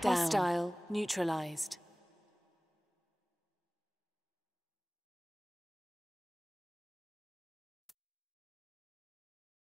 Down. Hostile neutralized.